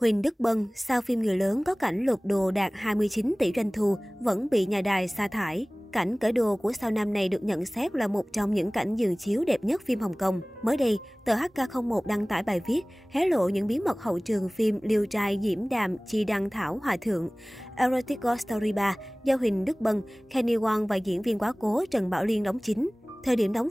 Huỳnh Đức Bân, sau phim người lớn có cảnh lột đồ đạt 29 tỷ doanh thu, vẫn bị nhà đài sa thải. Cảnh cởi đồ của sao nam này được nhận xét là một trong những cảnh dường chiếu đẹp nhất phim Hồng Kông. Mới đây, tờ HK01 đăng tải bài viết hé lộ những bí mật hậu trường phim Liêu trai Diễm Đàm Chi Đăng Thảo Hòa Thượng. Erotic Ghost Story 3 do Huỳnh Đức Bân, Kenny Wang và diễn viên quá cố Trần Bảo Liên đóng chính. Thời điểm đóng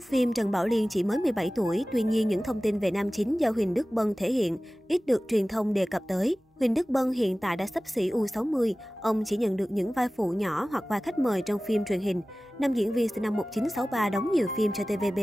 phim, Trần Bảo Liên chỉ mới 17 tuổi, tuy nhiên những thông tin về nam chính do Huỳnh Đức Bân thể hiện ít được truyền thông đề cập tới. Huỳnh Đức Bân hiện tại đã sắp xỉ U60, ông chỉ nhận được những vai phụ nhỏ hoặc vai khách mời trong phim truyền hình. Nam diễn viên sinh năm 1963 đóng nhiều phim cho TVB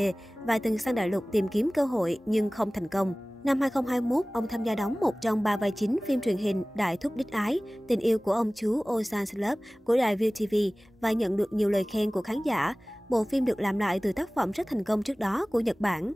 và từng sang đại lục tìm kiếm cơ hội nhưng không thành công. Năm 2021, ông tham gia đóng một trong ba vai chính phim truyền hình Đại Thúc Đích Ái, tình yêu của ông chú Ocean's Love của đài ViuTV và nhận được nhiều lời khen của khán giả. Bộ phim được làm lại từ tác phẩm rất thành công trước đó của Nhật Bản.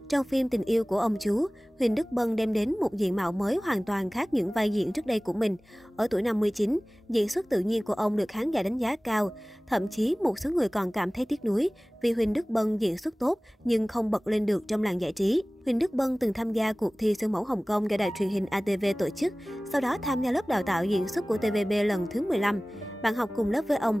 Trong phim Tình yêu của ông chú, Huỳnh Đức Bân đem đến một diện mạo mới hoàn toàn khác những vai diễn trước đây của mình. Ở tuổi 59, diễn xuất tự nhiên của ông được khán giả đánh giá cao. Thậm chí một số người còn cảm thấy tiếc nuối vì Huỳnh Đức Bân diễn xuất tốt nhưng không bật lên được trong làng giải trí. Huỳnh Đức Bân từng tham gia cuộc thi siêu mẫu Hồng Kông do đài truyền hình ATV tổ chức, sau đó tham gia lớp đào tạo diễn xuất của TVB lần thứ 15. Bạn học cùng lớp với ông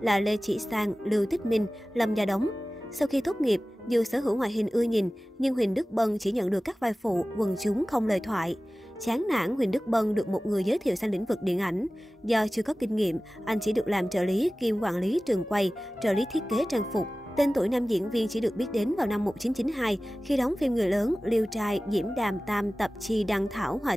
là Lê Chỉ Sang, Lưu Tích Minh, Lâm Gia Đống. Sau khi tốt nghiệp, dù sở hữu ngoại hình ưa nhìn, nhưng Huỳnh Đức Bân chỉ nhận được các vai phụ, quần chúng không lời thoại. Chán nản, Huỳnh Đức Bân được một người giới thiệu sang lĩnh vực điện ảnh. Do chưa có kinh nghiệm, anh chỉ được làm trợ lý kiêm quản lý trường quay, trợ lý thiết kế trang phục. Tên tuổi nam diễn viên chỉ được biết đến vào năm 1992 khi đóng phim người lớn Liêu trai Diễm Đàm Tam tập chi Đăng Thảo Hòa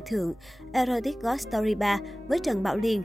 Thượng Erotic Ghost Story 3 với Trần Bảo Liên.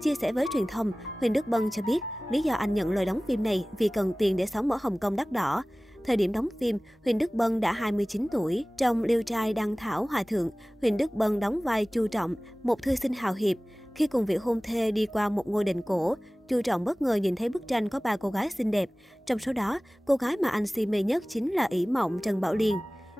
Chia sẻ với truyền thông, Huỳnh Đức Bân cho biết lý do anh nhận lời đóng phim này vì cần tiền để sống ở Hồng Kông đắt đỏ. Thời điểm đóng phim, Huỳnh Đức Bân đã 29 tuổi. Trong Liêu trai Đăng Thảo Hòa Thượng, Huỳnh Đức Bân đóng vai Chu Trọng, một thư sinh hào hiệp. Khi cùng vị hôn thê đi qua một ngôi đền cổ, Chu Trọng bất ngờ nhìn thấy bức tranh có ba cô gái xinh đẹp. Trong số đó, cô gái mà anh si mê nhất chính là ỷ mộng Trần Bảo Liên.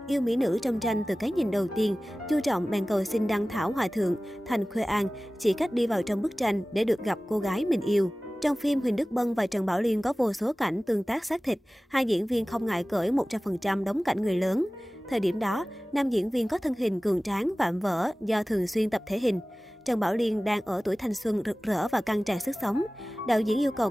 Yêu mỹ nữ trong tranh từ cái nhìn đầu tiên, Chu Trọng bèn cầu xin Đăng Thảo Hòa Thượng, thành Khuê An, chỉ cách đi vào trong bức tranh để được gặp cô gái mình yêu. Trong phim, Huỳnh Đức Bân và Trần Bảo Liên có vô số cảnh tương tác xác thịt, hai diễn viên không ngại cởi 100% đóng cảnh người lớn. Thời điểm đó, nam diễn viên có thân hình cường tráng, vạm vỡ do thường xuyên tập thể hình. Trần Bảo Liên đang ở tuổi thanh xuân rực rỡ và căng tràn sức sống. Đạo diễn yêu cầu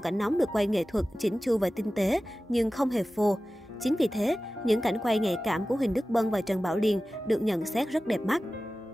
cảnh nóng được quay nghệ thuật, chỉnh chu và tinh tế, nhưng không hề phô. Chính vì thế, những cảnh quay nhạy cảm của Huỳnh Đức Bân và Trần Bảo Liên được nhận xét rất đẹp mắt.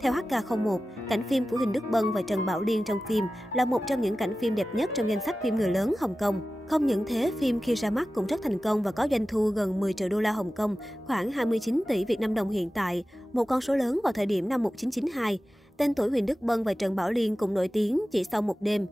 Theo HK01, cảnh phim của Huỳnh Đức Bân và Trần Bảo Liên trong phim là một trong những cảnh phim đẹp nhất trong danh sách phim người lớn Hồng Kông. Không những thế, phim khi ra mắt cũng rất thành công và có doanh thu gần 10 triệu đô la Hồng Kông, khoảng 29 tỷ Việt Nam đồng hiện tại, một con số lớn vào thời điểm năm 1992. Tên tuổi Huỳnh Đức Bân và Trần Bảo Liên cũng nổi tiếng chỉ sau một đêm.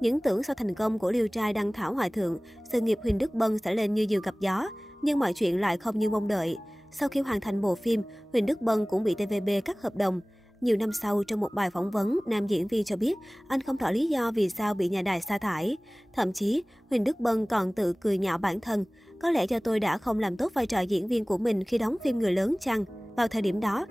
Những tưởng sau thành công của Liêu trai Đăng Thảo Hòa Thượng, sự nghiệp Huỳnh Đức Bân sẽ lên như diều gặp gió, nhưng mọi chuyện lại không như mong đợi. Sau khi hoàn thành bộ phim, Huỳnh Đức Bân cũng bị TVB cắt hợp đồng. Nhiều năm sau, trong một bài phỏng vấn, nam diễn viên cho biết anh không rõ lý do vì sao bị nhà đài sa thải. Thậm chí, Huỳnh Đức Bân còn tự cười nhạo bản thân. Có lẽ cho tôi đã không làm tốt vai trò diễn viên của mình khi đóng phim người lớn chăng? Vào thời điểm đó,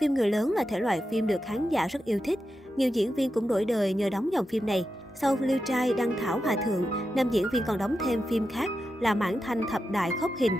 phim người lớn là thể loại phim được khán giả rất yêu thích. Nhiều diễn viên cũng đổi đời nhờ đóng dòng phim này. Sau Lưu Trai, Đăng Thảo Hòa Thượng, nam diễn viên còn đóng thêm phim khác là Mãn Thanh Thập Đại Khốc Hình.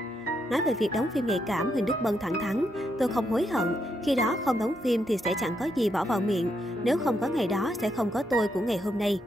Nói về việc đóng phim nhạy cảm, Huỳnh Đức Bân thẳng thắn, tôi không hối hận, khi đó không đóng phim thì sẽ chẳng có gì bỏ vào miệng, nếu không có ngày đó sẽ không có tôi của ngày hôm nay.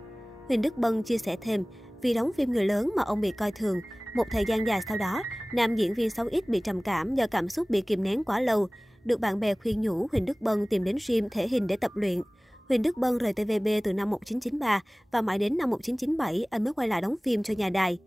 Huỳnh Đức Bân chia sẻ thêm, vì đóng phim người lớn mà ông bị coi thường. Một thời gian dài sau đó, nam diễn viên 6X bị trầm cảm do cảm xúc bị kìm nén quá lâu. Được bạn bè khuyên nhủ, Huỳnh Đức Bân tìm đến gym thể hình để tập luyện. Huỳnh Đức Bân rời TVB từ năm 1993 và mãi đến năm 1997 anh mới quay lại đóng phim cho nhà đài.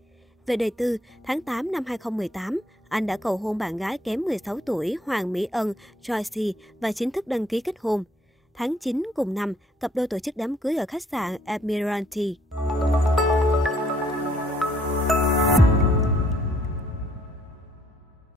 Về đời tư, tháng 8 năm 2018, anh đã cầu hôn bạn gái kém 16 tuổi Hoàng Mỹ Ân, Joyce và chính thức đăng ký kết hôn. Tháng 9 cùng năm, cặp đôi tổ chức đám cưới ở khách sạn Admiralty.